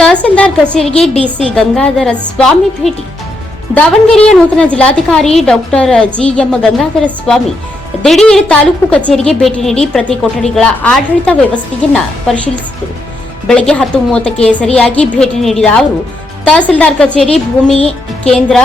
ತಹಸೀಲ್ದಾರ್ ಕಚೇರಿಗೆ ಡಿಸಿ ಗಂಗಾಧರ ಸ್ವಾಮಿ ಭೇಟಿ. ದಾವಣಗೆರೆಯ ನೂತನ ಜಿಲ್ಲಾಧಿಕಾರಿ ಡಾಕ್ಟರ್ ಜಿಎಂ ಗಂಗಾಧರ ಸ್ವಾಮಿ ದಿಢೀರ್ ತಾಲೂಕು ಕಚೇರಿಗೆ ಭೇಟಿ ನೀಡಿ ಪ್ರತಿ ಕೊಠಡಿಗಳ ಆಡಳಿತ ವ್ಯವಸ್ಥೆಯನ್ನ ಪರಿಶೀಲಿಸಿದರು. ಬೆಳಗ್ಗೆ ಹತ್ತು ಮೂವತ್ತಕ್ಕೆ ಸರಿಯಾಗಿ ಭೇಟಿ ನೀಡಿದ ಅವರು, ತಹಸೀಲ್ದಾರ್ ಕಚೇರಿ ಭೂಮಿ ಕೇಂದ್ರ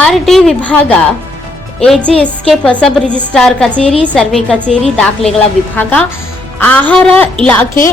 ಆರ್ಡಿ ವಿಭಾಗ, ಎಜೆಎಸ್ಕೆ ಸಬ್ ರಿಜಿಸ್ಟ್ರಾರ್ ಕಚೇರಿ, ಸರ್ವೆ ಕಚೇರಿ, ದಾಖಲೆಗಳ ವಿಭಾಗ, ಆಹಾರ ಇಲಾಖೆ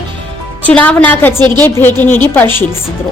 ಚುನಾವಣಾ ಕಚೇರಿಗೆ ಭೇಟಿ ನೀಡಿ ಪರಿಶೀಲಿಸಿದರು.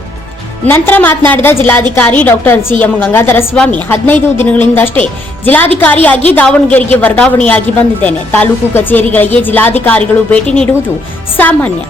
ನಂತರ ಮಾತನಾಡಿದ ಜಿಲ್ಲಾಧಿಕಾರಿ ಡಾಕ್ಟರ್ ಜಿಎಂ ಗಂಗಾಧರ ಸ್ವಾಮಿ, ಹದಿನೈದು ದಿನಗಳಿಂದಷ್ಟೇ ಜಿಲ್ಲಾಧಿಕಾರಿಯಾಗಿ ದಾವಣಗೆರೆಗೆ ವರ್ಗಾವಣೆಯಾಗಿ ಬಂದಿದ್ದೇನೆ. ತಾಲೂಕು ಕಚೇರಿಗಳಿಗೆ ಜಿಲ್ಲಾಧಿಕಾರಿಗಳು ಭೇಟಿ ನೀಡುವುದು ಸಾಮಾನ್ಯ.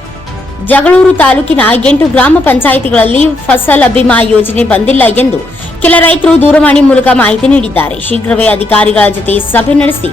ಜಗಳೂರು ತಾಲೂಕಿನ ಎಂಟು ಗ್ರಾಮ ಪಂಚಾಯಿತಿಗಳಲ್ಲಿ ಫಸಲ್ ಅಭಿಮಾ ಯೋಜನೆ ಬಂದಿಲ್ಲ ಎಂದು ಕೆಲ ರೈತರು ದೂರವಾಣಿ ಮೂಲಕ ಮಾಹಿತಿ ನೀಡಿದ್ದಾರೆ. ಶೀಘ್ರವೇ ಅಧಿಕಾರಿಗಳ ಜೊತೆ ಸಭೆ ನಡೆಸಿ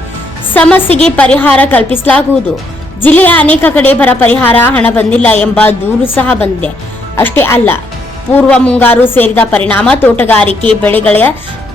ಸಮಸ್ಯೆಗೆ ಪರಿಹಾರ ಕಲ್ಪಿಸಲಾಗುವುದು. ಜಿಲ್ಲೆಯ ಅನೇಕ ಕಡೆ ಬರ ಪರಿಹಾರ, ಹಣ ಬಂದಿಲ್ಲ ಎಂಬ ದೂರು ಸಹ ಬಂದಿದೆ. ಅಷ್ಟೇ ಅಲ್ಲ, ಪೂರ್ವ ಮುಂಗಾರು ಸೇರಿದ ಪರಿಣಾಮ ತೋಟಗಾರಿಕೆ ಬೆಳೆಗಳ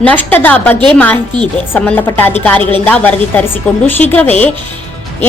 ನಷ್ಟದ ಬಗ್ಗೆ ಮಾಹಿತಿ ಇದೆ. ಸಂಬಂಧಪಟ್ಟ ಅಧಿಕಾರಿಗಳಿಂದ ವರದಿ ತರಿಸಿಕೊಂಡು ಶೀಘ್ರವೇ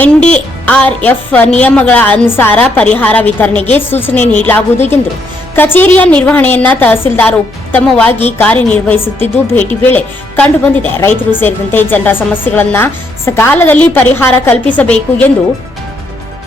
ಎನ್ಡಿಆರ್ಎಫ್ ನಿಯಮಗಳ ಅನುಸಾರ ಪರಿಹಾರ ವಿತರಣೆಗೆ ಸೂಚನೆ ನೀಡಲಾಗುವುದು ಎಂದರು ಕಚೇರಿಯ ನಿರ್ವಹಣೆಯನ್ನ ತಹಸೀಲ್ದಾರ್ ಉತ್ತಮವಾಗಿ ಕಾರ್ಯನಿರ್ವಹಿಸುತ್ತಿದ್ದು, ಭೇಟಿ ವೇಳೆ ಕಂಡುಬಂದಿದೆ. ರೈತರು ಸೇರಿದಂತೆ ಜನರ ಸಮಸ್ಯೆಗಳನ್ನ ಸಕಾಲದಲ್ಲಿ ಪರಿಹಾರ ಕಲ್ಪಿಸಬೇಕು ಎಂದು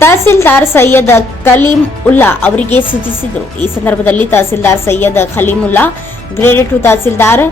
ತಹಸೀಲ್ದಾರ್ ಸೈಯದ್ ಕಲೀಂ ಉಲ್ಲಾ ಅವರಿಗೆ ಸೂಚಿಸಿದರು. ಈ ಸಂದರ್ಭದಲ್ಲಿ ತಹಸೀಲ್ದಾರ್ ಸೈಯದ್ ಖಲೀಮುಲ್ಲಾ ಗ್ರೇಡ್ ಟು ತಹಸೀಲ್ದಾರ್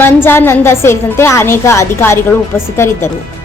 ಮಂಜಾನಂದ ಸೇರಿದಂತೆ ಅನೇಕ ಅಧಿಕಾರಿಗಳು ಉಪಸ್ಥಿತರಿದ್ದರು.